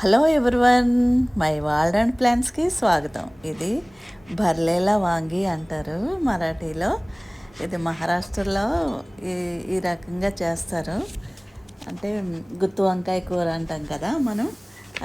Hello everyone my world and ప్లాన్స్కి స్వాగతం. ఇది భర్లేలా వాంగి అంటారు మరాఠీలో. ఇది మహారాష్ట్రలో ఈ ఈ రకంగా చేస్తారు. అంటే గుత్తు వంకాయ కూర అంటాం కదా మనం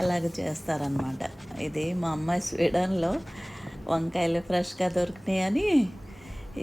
అలాగే చేస్తారనమాట ఇది మా అమ్మాయి స్వీడన్లో వంకాయలు ఫ్రెష్గా దొరికినాయని అని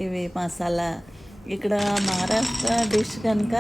ఇవి మసాలా. ఇక్కడ మహారాష్ట్ర డిష్ కనుక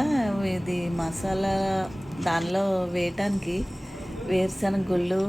ఇది మసాలా దానిలో వేయటానికి వేరుశనగ గుళ్ళు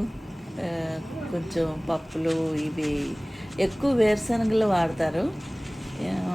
కొంచెం పప్పులు ఇవి ఎక్కువ వేరుశనగలు వాడతారు.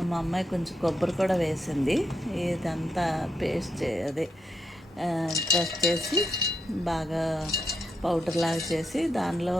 మా అమ్మాయి కొంచెం కొబ్బరి కూడా వేసింది. ఇదంతా పేస్ట్ అదే క్రష్ చేసి బాగా పౌడర్ లాగా చేసి దానిలో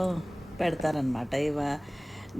పెడతారనమాట ఇవ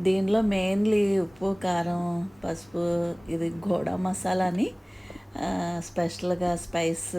దీనిలో మెయిన్లీ ఉప్పు కారం పసుపు ఇది గోడా మసాలా అని స్పెషల్గా స్పైస్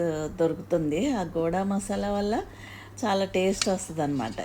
దొరుకుతుంది. ఆ గోడా మసాలా వల్ల చాలా టేస్ట్ వస్తుంది అనమాట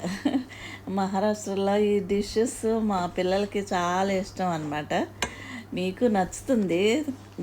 మహారాష్ట్రలో ఈ డిషెస్ మా పిల్లలకి చాలా ఇష్టం అనమాట మీకు నచ్చుతుంది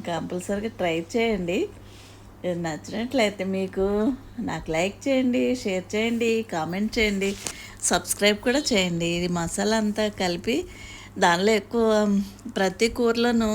కంపల్సరీగా ట్రై చేయండి. నచ్చినట్లయితే మీకు నాకు లైక్ చేయండి షేర్ చేయండి కామెంట్ చేయండి సబ్స్క్రైబ్ కూడా చేయండి. ఇది మసాలా అంతా కలిపి దానిలో ఎక్కువ ప్రతి కూరలోనూ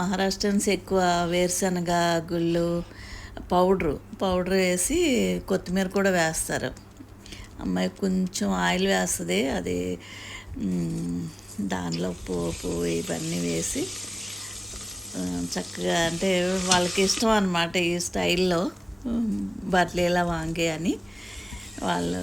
మహారాష్ట్రన్స్ ఎక్కువ వేరుశనగ గుళ్ళు పౌడరు పౌడర్ వేసి కొత్తిమీర కూడా వేస్తారు. అమ్మాయి కొంచెం ఆయిల్ వేస్తుంది అది దానిలో పోపు ఇవన్నీ వేసి చక్కగా అంటే వాళ్ళకి ఇష్టం అనమాట ఈ స్టైల్లో బర్లీలా వాంగే అని. వాళ్ళు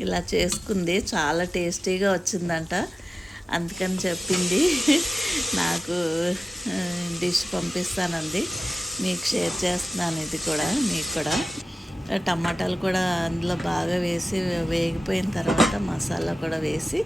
ఇలా చేసుకుంది చాలా టేస్టీగా వచ్చిందంట. అందుకని చెప్పింది. నాకు డిష్ పంపిస్తానంది. మీకు షేర్ చేస్తున్నాను ఇది కూడా మీకు కూడా. టమాటాలు కూడా అందులో బాగా వేసి వేగిపోయిన తర్వాత మసాలా కూడా వేసి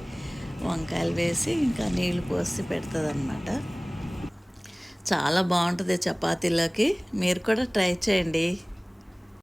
వంకాయలు వేసి ఇంకా నీళ్ళు పోసి పెడుతుంది అనమాట చాలా బాగుంటుంది చపాతీలోకి. మీరు కూడా ట్రై చేయండి.